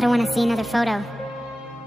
I don't want to see another photo.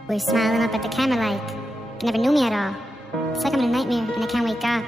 You're smiling up at the camera like you never knew me at all. It's like I'm in a nightmare and I can't wake up.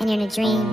And you're in a dream.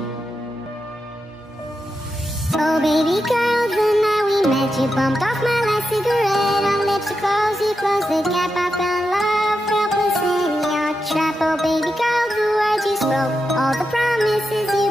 Oh, baby girl, the night we met, you bumped off my last cigarette. Our lips are closed, you closed the gap. I fell in love, helpless in your trap. Oh, baby girl, the words you spoke, all the promises you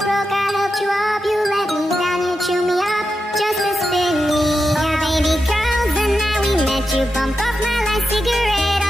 bumped off my last cigarette.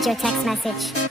Sent you text message.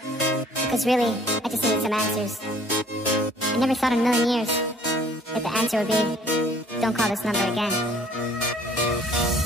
Cause really, I just needed some answers. I never thought in a million years that the answer would be, don't call this number again.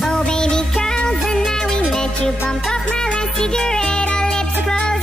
Oh baby girl, the night we met, you bumped off my last cigarette. Our lips are closed.